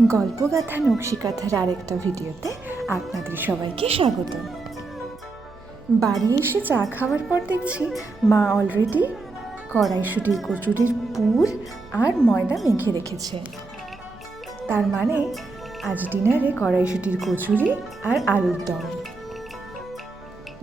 গল্পগাথা, নকশিকাথার আরেকটা ভিডিওতে আপনাদের সবাইকে স্বাগত। বাড়ি এসে চা খাওয়ার পর দেখছি মা অলরেডি কড়াইশুটির কচুরির পুর আর ময়দা মেখে রেখেছে। তার মানে আজ ডিনারে কড়াইশুটির কচুরি আর আলুর দম।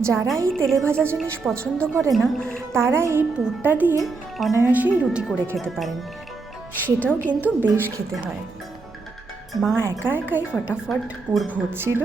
যারা এই তেলে ভাজা জিনিস পছন্দ করে না, তারা এই পুরটা দিয়ে অনায়াসেই রুটি করে খেতে পারেন। সেটাও কিন্তু বেশ খেতে হয়। মা একা একাই ফটাফট পুর ভরছিল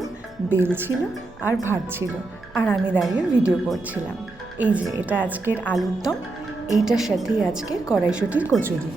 বেলছিল আর ভাজছিল আর আমি দাঁড়িয়ে ভিডিও করছিলাম। এই যে, এটা আজকের আলুর দম, এইটার সাথেই আজকের কড়াইশুটির কচুরি।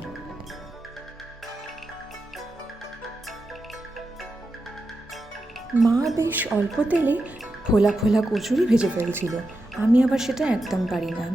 মা বেশ অল্প তেলে ফোলা ফোলা কচুরি ভেজে ফেলছিল, আমি আবার সেটা একদম পারি না।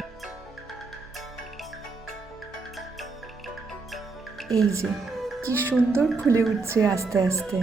এই যে কি সুন্দর ফুলে উঠছে আস্তে আস্তে।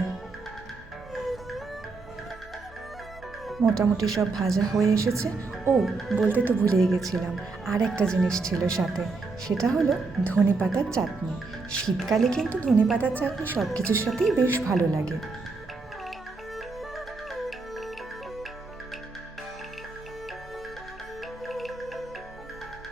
মোটামুটি সব ভাজা হয়ে এসেছে। ও, বলতে তো ভুলেই গেছিলাম। আর একটা জিনিস ছিল সাথে, সেটা হলো ধনে পাতার চাটনি। শীতকালে কিন্তু ধনে পাতার চাটনি সব কিছুর সাথেই বেশ ভালো লাগে।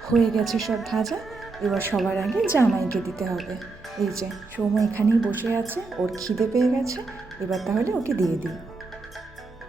হয়ে গেছে সব ভাজা। এবার সবার আগে জামাইকে দিতে হবে। এই যে, সৌম্য এখানেই বসে আছে, ওর খিদে পেয়ে গেছে, এবার তাহলে ওকে দিয়ে দিই।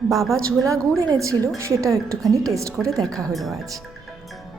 বাবা ছোলা গুড় এনেছিল, সেটাও একটুখানি টেস্ট করে দেখা হলো আজ।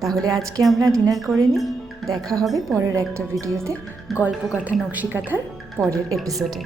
তাহলে আজকে আমরা ডিনার করে নিই, দেখা হবে পরের একটা ভিডিওতে গল্প কথা নকশি কথার পরের এপিসোডে